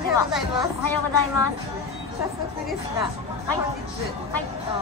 おはようございます。おはようございます。早速ですが、はい。本日、はい。と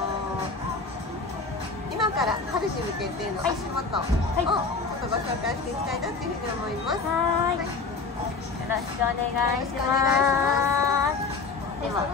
今から春に向けての足元をちょいっとご紹介していきたいなというふうに思います、はーい。はい。よろしくお願いします。では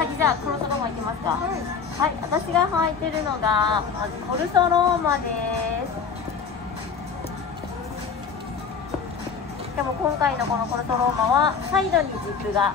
先じゃあコルソローマ行きますか？はい。はい。私が履いてるのがまずコルソローマですでも今回のこのコルソローマはサイドにジップが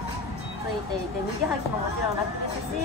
ついていて右履きももちろん楽ですし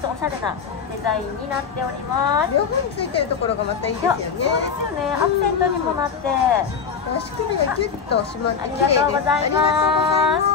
ちょっとおしゃれなデザインになっております。両方についてるところがまたいいですよね。そうですよねアクセントにもなって足首がギュッと締まってありがとうございます。ありがとうご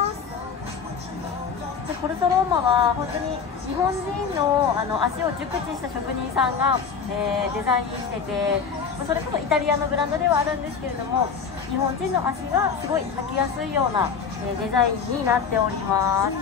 ざいでコルソローマは本当に日本人のあの足を熟知した職人さんが、えーデザインしててそれこそイタリアのブランドではあるんですけれども日本人の足がすごい履きやすいような、えーデザインになっております。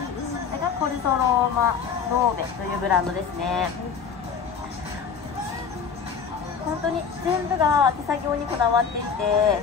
それがコルソローマノーベというブランドですね。本当に全部が手作業にこだわっていて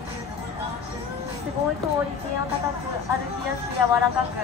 すごいクオリティが高く歩きやすく柔らかく。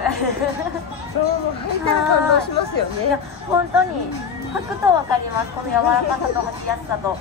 そう履いてる感動しますよい。やね本当に履くと分かります。この柔らかさと履きやすさと。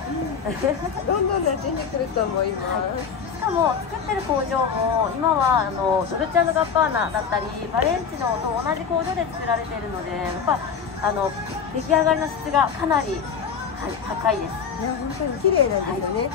どんどん馴染んでくると思います、しかも作ってる工場も今はあのドルチャーノ・ガッパーナだったりバレンチノと同じ工場で作られているのでやっぱあの出来上がりの質がかなり、はい、高いです。本当に綺麗なんですよね、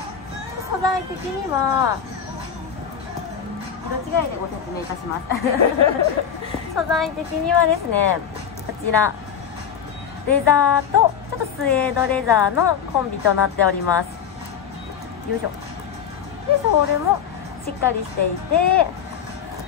素材的には色違いでご説明いたします。素材的にはですねこちらレザーとちょっとスウェードレザーのコンビとなっております。よいしょでソールもしっかりしていて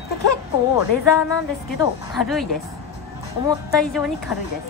で結構レザーなんですけど軽いです。思った以上に軽いです。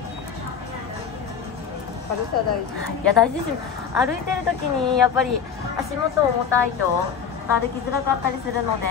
軽さ大事。い。や大事ですよ。歩いてる時にやっぱり足元重たいと歩きづらかったりするのでい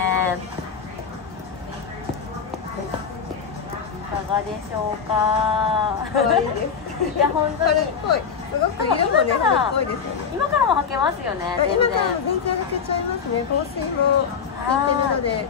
かがでしょうか？いです。いや本当に。春っぽいすごく色もね今から春っぽいですよね今からも履けますよね今からも全然開けちゃいますね香水も効い。てるので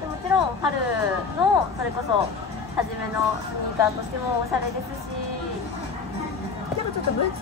でもちろん春のそれこそ初めのスニーカーとしてもおしゃれですし。でもちょっとブーツ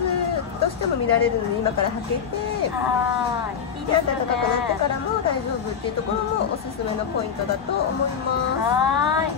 としても見られるので今から履けてはい。いいですよね。手当高くなってからも大丈夫っていうところもおすすめのポイントだと思います。はい。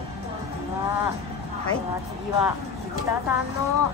では次は藤田さんの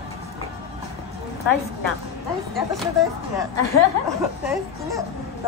大好きな大好き。私の大好きな 大好きな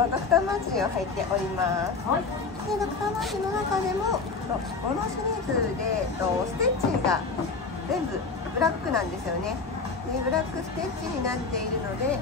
とドクターマーチンを履いております。はい。でドクターマーチンの中でもとこのシリーズでとステッチが全部ブラックなんですよね。でブラックステッチになっているので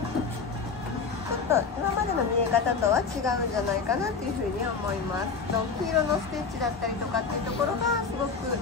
ちょっと今までの見え方とは違うんじゃないかなというふうに思います。と黄色のステッチだったりとかっていうところがすごく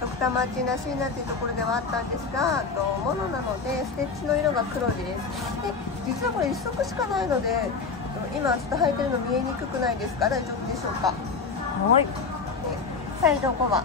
ドクターマーチンらしいなっていうところではあったんですがとものなのでステッチの色が黒ですで実はこれ1足しかないのでと今ちょっと履いてるの見えにくくないですか大丈夫でしょうか？はい。でサイド5番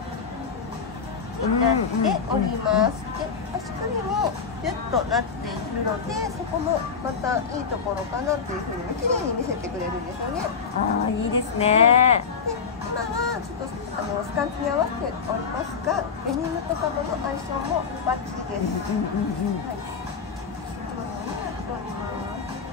になっております、で足首もギュッとなっているのでそこもまたいいところかなというふうに綺麗に見せてくれるんですよね。ああいいですね。で今はちょっとあのスカンツに合わせておりますがデニムとかとの相性もバッチリです、うんうんうん。はい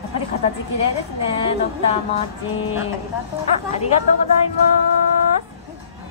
やっぱり形綺麗ですね、ドクターマーチ。あありがとうございます。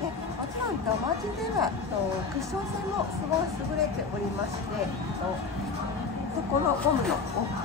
でもちろんとマーチンではとクッション性もすごい優れておりましてとそこのゴムの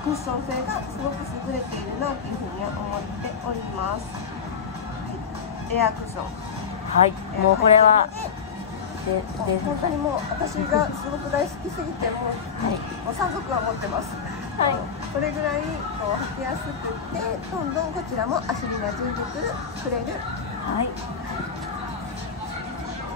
クッション性がすごく優れているなというふうに思っております、はい、エアクッションはい。もうこれはでで本当にもう私がすごく大好きすぎてもうはい。もう3足は持ってます。はい。それぐらいこう履きやすくってどんどんこちらも足に馴染んでくるくれるはい。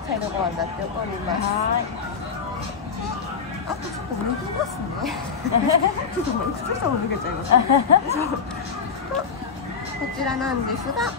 サイドゴアになっております。はい。あとちょっと脱ぎますね。ちょっともう靴下も脱げちゃいます、ね。そう。こちらなんですが、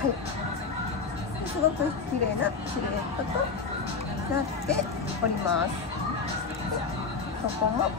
はい。すごく綺麗なシルエットとなっております。でここも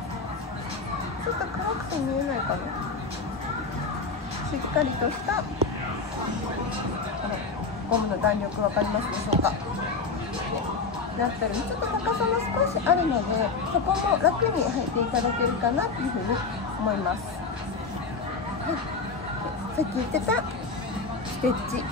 ちょっと暗くて見えないかな。しっかりとしたこのゴムの弾力分かりますでしょうかなったりちょっと高さも少しあるのでそこも楽に履いていただけるかなというふうに思います、はい、さっき言ってたステッチ。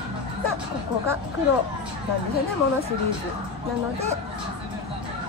がここが黒なんですよねモノシリーズ。なので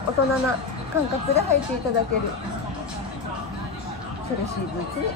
大人な感覚で履いていただけるチェルシーブーツに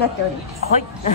なっております。はい。ぜ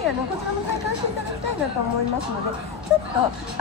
ひあのこちらも体感していただきたいなと思いますのでちょっと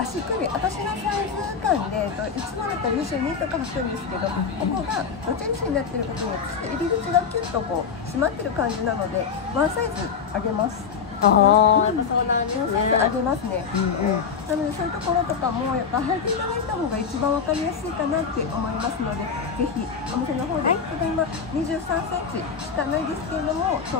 足首私のサイズ感でといつもだったら22とか履くんですけどここがドチェルシーになってることによって入り口がキュッとこう閉まってる感じなのでワンサイズ上げますああやっぱそうなんですね上げますね、うんうん。なのでそういうところとかもやっぱ履いていただいた方が一番分かりやすいかなって思いますのでぜひお店の方で、ただいま2 3センチしかないですけれどもそ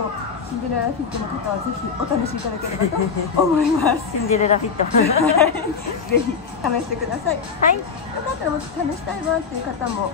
うシンデレラフィットの方はぜひお試しいただければと思います。シンデレラフィット。ぜひ試してください。よはい。かったらもっと試したいわっていう方も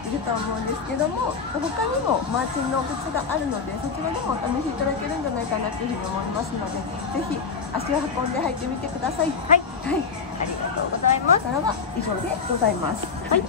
いると思うんですけども他にもマーチンの靴があるのでそちらでもお試しいただけるんじゃないかなというふうに思いますのでぜひ足を運んで履いてみてください。はい。はい。ありがとうございます。それは以上でございます。はい。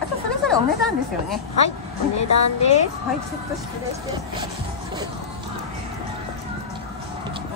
あとそれぞれお値段ですよね。はい。お値段です。はい、セット式でして。え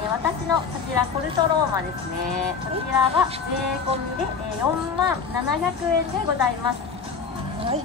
ー私のこちらコルトローマですね。こちらが税込みで、えー4万700円でございます。はい。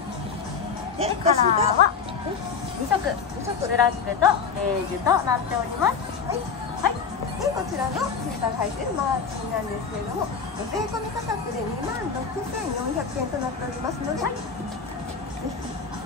で、でカラーは2色。色。ブラックとベージュとなっております。はい。はい。で、こちらのセーターが入っているマーチンなんですけれども、税込み価格で2万6400円となっておりますので、ぜひ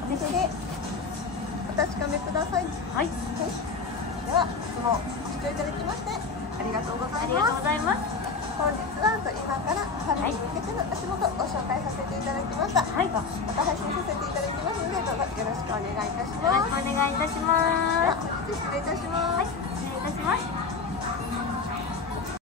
お店で。お確かめください。はい。はいでは、いつもご視聴いただきましてありがとうございありがとうます。